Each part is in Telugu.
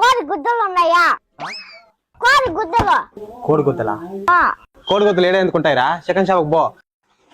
కోడి గుడ్డలు ఉన్నాయా? కోడి గుడ్డలు కోడి గుద్దలా? ఆ, కోడి గుద్దలు ఏడే ఎందుకుంటాయిరా? చికెన్ షాప్కి పో.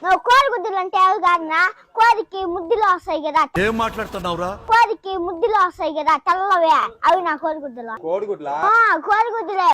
నువ్వు కోడి గుడ్డలు అంటే అవి కాదునా కోడికి ముద్దులు వస్తాయి కదా. ఏం మాట్లాడుతున్నావురా? కోడికి ముద్దులు వస్తాయి కదా తెల్లవే. అవి నా కోడి గుడ్డలు కోడి గుడ్లా? ఆ, కోడి గుడ్డలే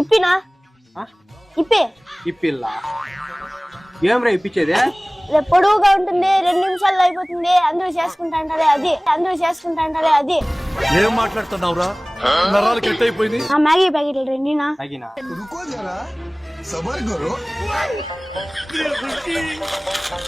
ఇప్పినా? ఇప్పి. ఇప్పిల్లా? ఏం రా ఇప్పించేది రేపు పొడుగుగా ఉంటుంది రెండు నిమిషాల్లో అయిపోతుంది అందరూ చేసుకుంటా అంటారే అది అందరూ చేసుకుంటా అంటారే అది. ఏం మాట్లాడుతున్నావురా? నరాలు కట్ అయిపోయింది ఆ మ్యాగీ ప్యాకెట్లు రెండినా తగిన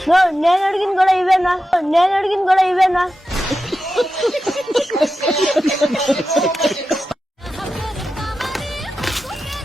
నో, నేను అడిగింది కూడా ఇవేనా? నేను అడిగింది కూడా ఇవేనా?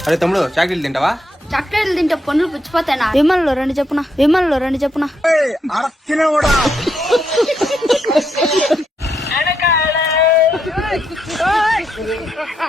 అరే తమ్ముడు చాక్లెట్ తింటావా? చక్కడలు తింటే పనులు పుచ్చిపోతాయినా? విమల్లో రెండు చెప్పున విమల్లో రెండు చెప్పున.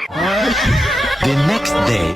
The next day,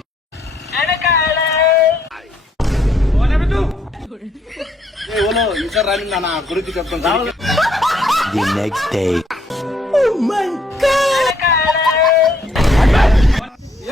the next day,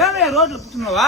ఏమే రోడ్లు పుట్టినావా?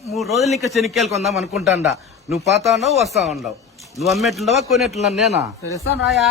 మూడు రోజులు ఇంకా చెనిక్కాయలు కొందాం అనుకుంటాండా. నువ్వు పోతా ఉండవు వస్తా ఉండవు నువ్వు అమ్మేట్లుండవా కొనేట్లున్నాను నేనా? ఇస్తాను రాయా.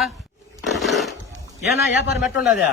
ఏనా వ్యాపారం ఎట్టుండదా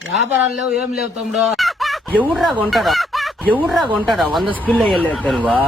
వ్యాపారాలు లేవు ఏం లేవు తమ్ముడు. ఎవడ్రా కొంటాడా? ఎవడ్రా కొంటాడా? వంద స్కిల్ అయ్యలేదు తెలువా?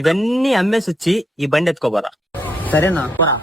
ఇవన్నీ అమ్మేసి వచ్చి ఈ బండి ఎత్తుకోబోరా. సరేనా? పోరా.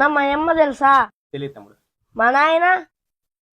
నా తెలుసా? తెలియదు తమ్ముడు. మా నాయన?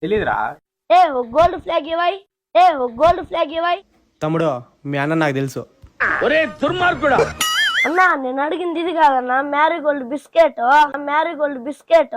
తెలియదురా ఏ ఒక గోల్డ్ ఫ్లాగ్ ఇవ్వాయి ఏ ఒక గోల్డ్ ఫ్లాగ్ ఇవ్వాయి తమ్ముడు మీ అన్న నాకు తెలుసు. అన్నా నేను అడిగింది ఇది కాదన్నా. Marie gold biscuit Marie gold biscuit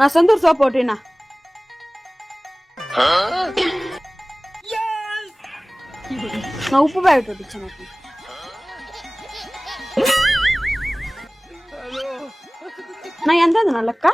నా సంతూర్ సోప్ ఒకటినా నా ఉప్పు ప్యాకెట్ ఒకటి ఇచ్చిన నా ఎంత నా లెక్క?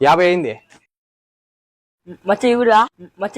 యాభై అయింది. మచ్చ ఇవురా మచ్చ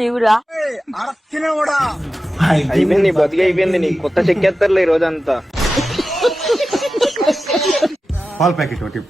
అయిపోయింది బతికి అయిపోయింది నీ కొత్త చెక్కేస్తారులే ఈ రోజంతా. పాల ప్యాకెట్ ఒకటి.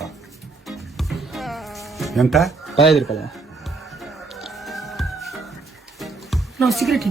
ఎంత? పదహైదు రూపాయలు. నా సిగరెట్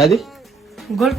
యాది? గోల్డ్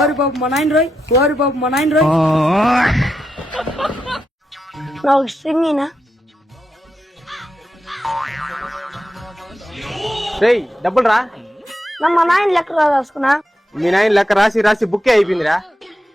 ఓరి బాబు మా నాయన రోయ్ ఓరి బాబు మా నాయన రోయ్. నా ఒక స్ట్రింగినా రేయ్ డబ్బులు రా. నా మా నాయన లెక్క రాసుకున్నా. మీ నాయన లెక్క రాసి రాసి బుక్కే అయిపోయిందిరా.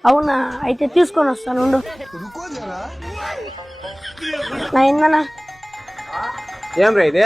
అవునా? అయితే తీసుకొని వస్తాను ఉండు. నా ఏందన్నా ఏం రా ఇది?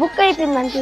బుక్ అయిపోయింది అంటే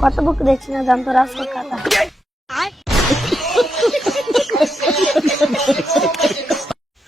కొత్త బుక్ తెచ్చిన దాంతో రాసుకో కదా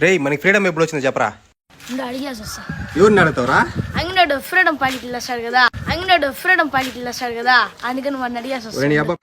రేయ్ మనకి ఫ్రీడమ్ ఎప్పుడు వచ్చిందో చెప్పరా? అడిగేసి వస్తా. ఎవరిని అడుగుతావురా? అంగనాడు ఫ్రీడమ్ ప్యాకెట్లు వస్తాడు కదా. అంగనాడు ఫ్రీడమ్ ప్యాకెట్లు వస్తాడు కదా. అందుకని వాడిని అడిగేసి వస్తా. ఒరేయ్ నీ అబ్బా.